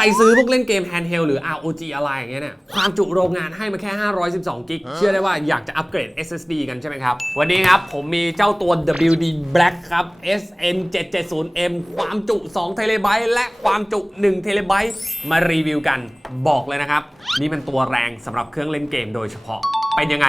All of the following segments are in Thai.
รซื้อพวกเล่นเกม handheld หรือ ROG อะไรอย่างเงี้ยเนี่ยความจุโรงงานให้มาแค่ 512 กิก เชื่อได้ว่าอยากจะอัปเกรด SSD กันใช่ไหมครับ วันนี้ครับ ผมมีเจ้าตัว WD Black ครับ SN 770M ความจุ2เทเลไบต์และความจุ1เทเลไบต์มารีวิวกันบอกเลยนะครับ นี่เป็นตัวแรงสำหรับเครื่องเล่นเกมโดยเฉพาะ เป็นยังไง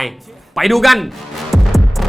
ไปดูกัน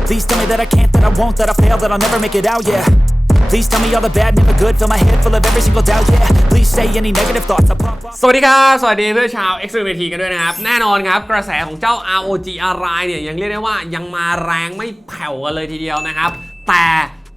Please tell me that I can't, that I won't, that I fail, that I'll never make it out, yeah. Please tell me all the bad, never good, fill my head full of every single doubt, yeah. Please say any negative thoughts, I pop up. สวัสดีครับ สวัสดีเพื่อนชาว XRVT กันด้วยนะครับ แน่นอนครับ กระแสของเจ้า ROG Ally เนี่ยยังเรียกได้ว่ายังมาแรงไม่แผ่วกันเลยทีเดียวนะครับ แต่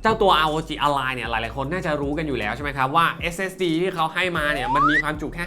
เจ้าตัว ROG Ally เนี่ยหลาย ๆ คนน่าจะรู้กันอยู่แล้วใช่ไหมครับ ว่า SSD ที่เขาให้มาเนี่ยมันมีความจุแค่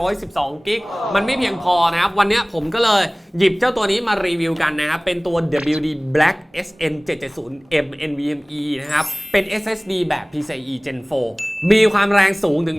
512 กิก มันไม่เพียงพอนะครับ วันเนี้ยผมก็เลย หยิบเจ้าตัวนี้มารีวิวกันนะครับ เป็นตัว WD Black SN 770M NVMe นะครับ เป็น SSD แบบ PCIe Gen 4 มีความแรงสูงถึง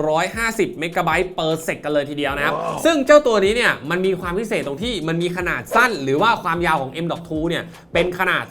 5,150 เมกะไบต์ per sec กันเลยทีเดียวนะครับ ซึ่งเจ้าตัวนี้เนี่ย มันมีความพิเศษตรงที่มันมีขนาดสั้น หรือว่าความยาวของ M.2 เนี่ย เป็นขนาด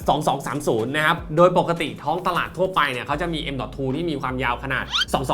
2230 นะครับ โดยปกติท้องตลาดทั่วไปเนี่ยเขาจะมี M.2 ที่มีความยาวขนาด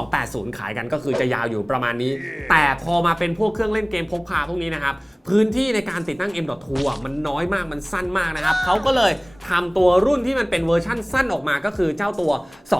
2280 ขายกันก็คือจะยาวอยู่ประมาณนี้ แต่พอมาเป็นพวกเครื่องเล่นเกมพกพาพวกนี้นะครับ พื้นที่ในการติดตั้ง M.2 อะมันน้อยมากมันสั้นมากนะครับเขาก็เลยทำตัวรุ่นที่มันเป็นเวอร์ชั่นสั้นออกมาก็คือเจ้าตัว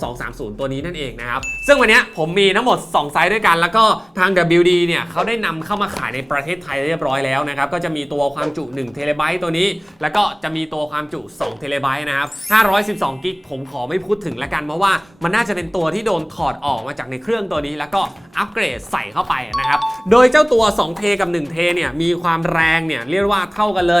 2230 ตัวนี้นั่นเองนะครับซึ่งวันนี้ผมมีทั้งหมด 2 ไซส์ด้วยกัน แล้วก็ทาง WD เนี่ยเขาได้นำเข้ามาขายในประเทศไทยเรียบร้อยแล้วนะครับก็จะมีตัวความจุ1เทเลไบต์ตัวนี้ แล้วก็จะมีตัวความจุ2เทเลไบต์นะครับ512กิกผมขอไม่พูดถึงละกันเพราะว่ามันน่าจะเป็นตัวที่โดนถอดออกมาจากในเครื่องตัวนี้ แล้วก็อัปเกรดใส่เข้าไปนะครับโดยเจ้าตัว2เทกับ1เทเนี่ยมีความความแรงเนี่ยเรียกว่าเท่ากันเล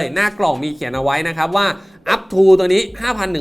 ย หน้ากล่องมีเขียนเอาไว้นะครับว่า up to ตัวนี้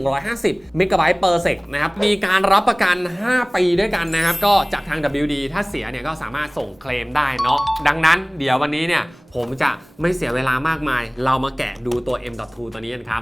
5,150เมกะไบต์ per sec นะครับ มีการรับประกัน 5 ปีด้วยกันนะครับ ก็จากทาง WD ถ้าเสียเนี่ยก็สามารถส่งเคลมได้เนาะ ดังนั้นเดี๋ยววันนี้เนี่ย ผมจะไม่เสียเวลามากมาย เรามาแกะดูตัว M.2 ตัวนี้กันครับ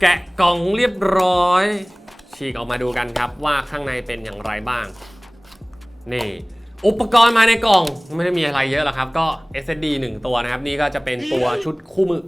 แกะกล่องเรียบร้อย ฉีกออกมาดูกันครับว่าข้างในเป็นอย่างไรบ้าง นี่ อุปกรณ์มาในกล่องไม่ได้มีอะไรเยอะหรอกครับ ก็ SSD 1 ตัวนะครับ นี่ก็จะเป็นตัวชุดคู่มือ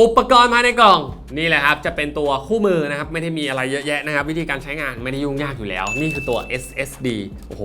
อุปกรณ์มาในกล่องนี่แหละครับ จะเป็นตัวคู่มือนะครับ ไม่ได้มีอะไรเยอะแยะนะครับ วิธีการใช้งานไม่ได้ยุ่งยากอยู่แล้ว นี่คือตัว SSD โอ้โห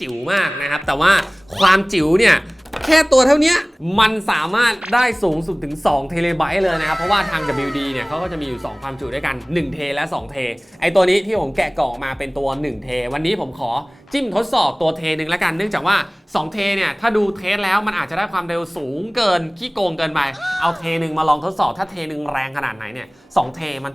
จิ๋วมากนะครับ แต่ว่าความจิ๋วเนี่ยแค่ตัวเท่านี้มันสามารถได้สูงสุดถึง2เทเลไบต์เลยนะครับ เพราะว่าทาง WD เนี่ยเขาก็จะมีอยู่ 2 ความจุด้วยกัน 1 เทและ 2 เท ไอตัวนี้ที่ผมแกะกล่องออกมาเป็นตัว 1 เท วันนี้ผมขอ จิ้มทดสอบตัวเทหนึ่งแล้วกัน เนื่องจากว่า 2 เทเนี่ย ถ้าดูเทสแล้วมันอาจจะได้ความเร็วสูงเกิน ขี้โกงเกินไป เอาเทหนึ่งมาลองทดสอบ ถ้าเทหนึ่งแรงขนาดไหนเนี่ยสองเทมัน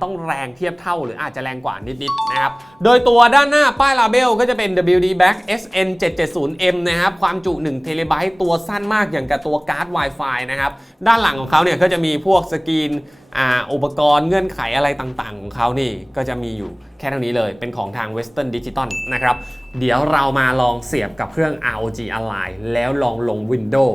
ต้องแรงเทียบเท่าหรืออาจจะแรงกว่านิดๆนะครับ โดยตัวด้านหน้าป้ายลาเบลก็จะเป็น WD Back SN 770M นะครับ ความจุ1เทเลไบต์ตัวสั้นมากอย่างกับตัวการ์ด Wi-Fi นะครับ ด้านหลังของเขาเนี่ยก็จะมีพวกสกรีนอ่าอุปกรณ์เงื่อนไขอะไรต่างๆ ของเขานี่ก็จะมีอยู่แค่เท่านี้เลยเป็นของทาง Western Digital นะครับ เดี๋ยวเรามาลองเสียบกับเครื่อง ROG Ally แล้วลองลง Windows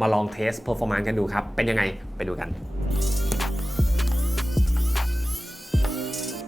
มาลองเทส performance กันดูครับ เป็นยังไงไปดูกัน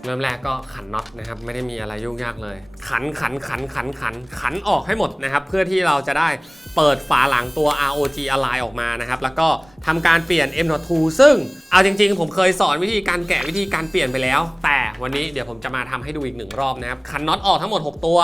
เริ่มแรกก็ขันน็อตนะครับ ไม่ได้มีอะไรยุ่งยากเลย ขันขันขันขันขันขันออกให้หมดนะครับ เพื่อที่เราจะได้เปิดฝาหลังตัว ROG Ally ออกมานะครับ แล้วก็ทำการเปลี่ยน M.2 ซึ่งเอาจริง ๆ ผมเคยสอนวิธีการแกะวิธีการเปลี่ยนไปแล้ว แต่วันนี้เดี๋ยวผมจะมาทำให้ดูอีกหนึ่งรอบนะครับขันน็อตออกทั้งหมด 6 ตัว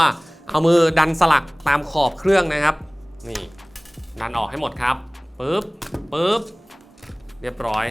เอามือดันสลักตามขอบเครื่องนะครับนี่ดันออกให้หมดครับปึ๊บปึ๊บเรียบร้อย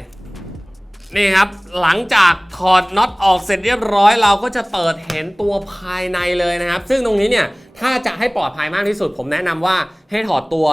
นี่ครับ หลังจากถอดน็อตออกเสร็จเรียบร้อย เราก็จะเปิดเห็นตัวภายในเลยนะครับ ซึ่งตรงนี้เนี่ยถ้าจะให้ปลอดภัยมากที่สุด ผมแนะนำว่าให้ถอดตัว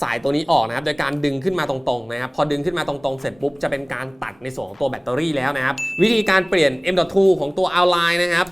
สายตัวนี้ออกนะครับ โดยการดึงขึ้นมาตรงๆนะครับ พอดึงขึ้นมาตรงๆ เสร็จปุ๊บจะเป็นการตัดในส่วนของตัวแบตเตอรี่แล้วนะครับ วิธีการเปลี่ยน M.2 ของตัว Outline นะครับ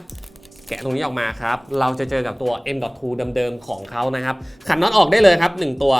แกะตรงนี้ออกมาครับ เราจะเจอกับตัว M.2 เดิมๆของเขานะครับขันน็อตออกได้เลยครับ 1 ตัว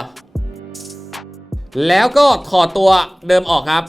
แล้วก็ถอดตัวเดิมออกครับ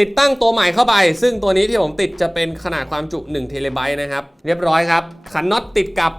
ติดตั้งตัวใหม่เข้าไป ซึ่งตัวนี้ที่ผมติดจะเป็นขนาดความจุ1เทเลไบต์นะครับ เรียบร้อยครับ ขันน็อตติดกับ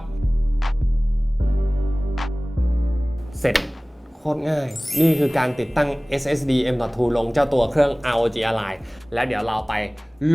เสร็จโคตรง่าย นี่คือการติดตั้ง SSD M.2 ลงเจ้าตัวเครื่อง ROG Ally แล้วเดี๋ยวเราไป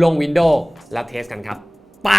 ลง Windows แล้วเทสกันครับไป่ะ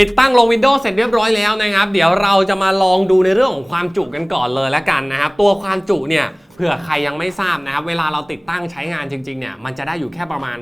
ติดตั้งลง Windows เสร็จเรียบร้อยแล้วนะครับ เดี๋ยวเราจะมาลองดูในเรื่องของความจุกันก่อนเลยละกันนะครับ ตัวความจุเนี่ยเผื่อใครยังไม่ทราบนะครับ เวลาเราติดตั้งใช้งานจริงๆเนี่ยมันจะได้อยู่แค่ประมาณ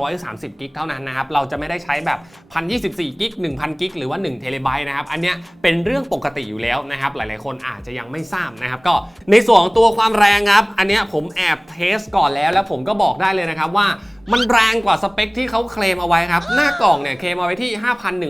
930 กิกเท่านั้นนะครับ เราจะไม่ได้ใช้แบบ 1024 กิก 1000 กิก หรือว่า1เทเลไบต์นะครับ อันเนี้ยเป็นเรื่องปกติอยู่แล้วนะครับ หลายๆคนอาจจะยังไม่ทราบนะครับ ก็ในส่วนของตัวความแรงครับ อันเนี้ยผมแอบเทสก่อนแล้ว แล้วผมก็บอกได้เลยนะครับว่า มันแรงกว่าสเปคที่เขาเคลมเอาไว้ครับ หน้ากล่องเนี่ยเคลมเอาไว้ที่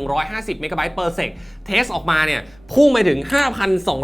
5,150 เมกะไบต์ per sec เทสออกมาเนี่ยพุ่งไปถึง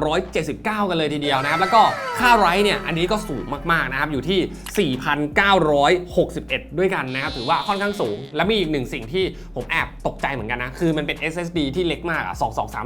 5,279 กันเลยทีเดียวนะครับ แล้วก็ค่าไรเนี่ยอันนี้ก็สูงมากๆนะครับ อยู่ที่ 4,961 ด้วยกันนะครับ ถือว่าค่อนข้างสูง และมีอีกหนึ่งสิ่งที่ผมแอบตกใจเหมือนกันนะ คือมันเป็น SSD ที่เล็กมากอะ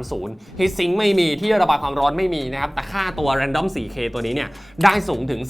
2230 ที่ซิงค์ไม่มีที่ระบายความร้อนไม่มีนะครับ แต่ค่าตัว Random 4K ตัวนี้เนี่ยได้สูงถึง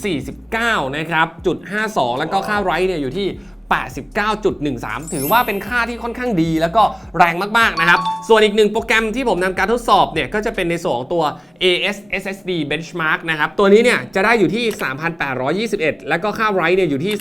49 นะครับจุด52 แล้วก็ค่าไรเนี่ยอยู่ที่ 89.13 ถือว่าเป็นค่าที่ค่อนข้างดี แล้วก็แรงมากๆนะครับ ส่วนอีกหนึ่งโปรแกรมที่ผมทำการทดสอบเนี่ย ก็จะเป็นในส่วนของตัว AS SSD Benchmark นะครับ ตัวนี้เนี่ยจะได้อยู่ที่ 3,821 แล้วก็ค่าไรเนี่ยอยู่ที่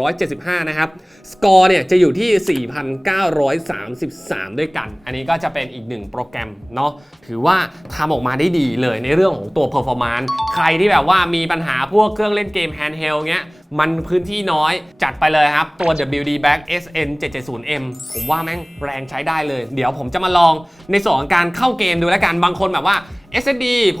2,175 นะครับ สกอร์เนี่ยจะอยู่ที่ 4,933 ด้วยกัน อันนี้ก็จะเป็นอีกหนึ่งโปรแกรมเนาะถือว่าทำออกมาได้ดีเลยในเรื่องของตัว performance ใครที่แบบว่ามีปัญหาพวกเครื่องเล่นเกม handheld เงี้ยมันพื้นที่น้อยจัดไปเลยครับ ตัว WD Back SN 770M ผมว่าแม่งแรงใช้ได้เลย เดี๋ยวผมจะมาลองในส่วนของการเข้าเกมดูแล้วกัน บางคนแบบว่า SSD ผ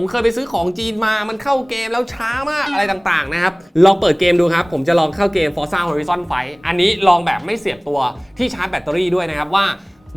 มเคยไปซื้อของจีนมา มันเข้าเกมแล้วช้ามากอะไรต่างๆนะครับ ลองเปิดเกมดูครับ ผมจะลองเข้าเกม Forza Horizon 5อันนี้ลองแบบไม่เสียบตัวที่ชาร์จแบตเตอรี่ด้วยนะครับว่า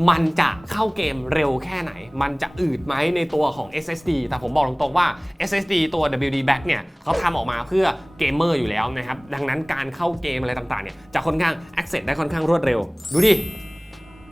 มันจะเข้าเกมเร็วแค่ไหน มันจะอืดไหมในตัวของ SSD แต่ผมบอกตรงๆว่า SSD ตัว WD Back เนี่ยเขาทำออกมาเพื่อเกมเมอร์อยู่แล้วนะครับ ดังนั้นการเข้าเกมอะไรต่างๆเนี่ยจะค่อนข้าง access ได้ค่อนข้างรวดเร็ว ดูดิ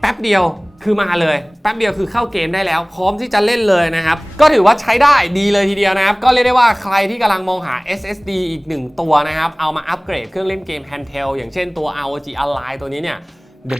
แป๊บเดียวคือมาเลย แป๊บเดียวคือเข้าเกมได้แล้ว พร้อมที่จะเล่นเลยนะครับ ก็ถือว่าใช้ได้ดีเลยทีเดียวนะครับ ก็เรียกได้ว่าใครที่กำลังมองหา SSD อีกหนึ่งตัวนะครับ เอามาอัปเกรดเครื่องเล่นเกม handheld อย่างเช่นตัว ROG Ally ตัวนี้เนี่ย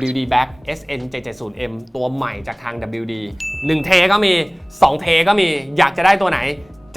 WD Back SN 770M ตัวใหม่จากทาง WD 1 เทก็มี 2 เทก็มีอยากจะได้ตัวไหน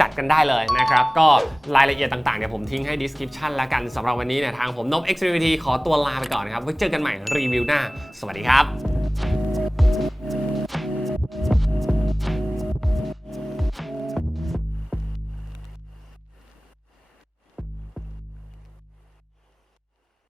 จัดกันได้เลยนะครับ ก็รายละเอียดต่างๆเนี่ยผมทิ้งให้ description แล้วกันสำหรับวันนี้เนี่ยทางผมนบ Xfinity ขอตัวลาไปก่อนนะครับไว้เจอกันใหม่รีวิวหน้า สวัสดีครับ